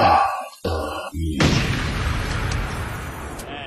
Star of Music.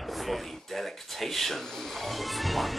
For the delectation of one,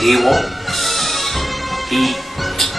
Ewoks eat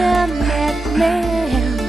marionette men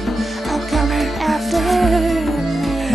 are coming after me.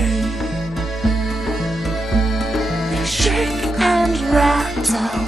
They shake and rattle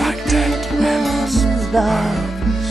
like dead men's bones.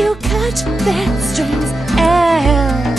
You cut their strings and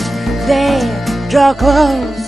they draw close.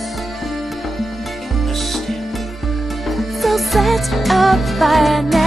So set a fire now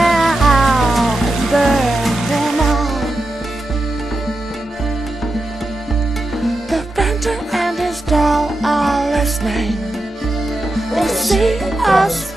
See us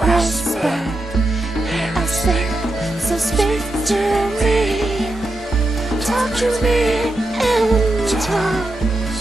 hear us sing. So speak to me, talk to me in tongues.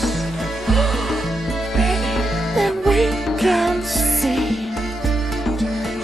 Then we can see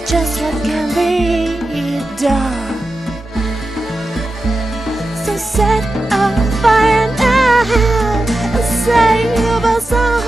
just what can be done. So set a fire now and save us all.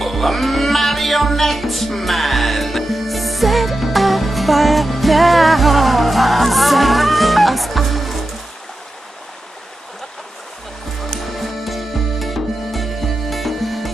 Oh, the marionette man. Set fire now and save us all.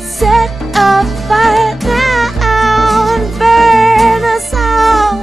Set a fire now and burn us all.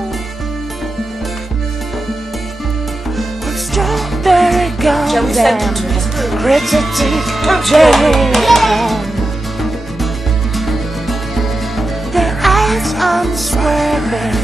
With strawberry gold and teeth jam. Their eyes unswerving,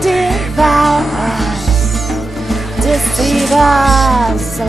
devour us, deceive us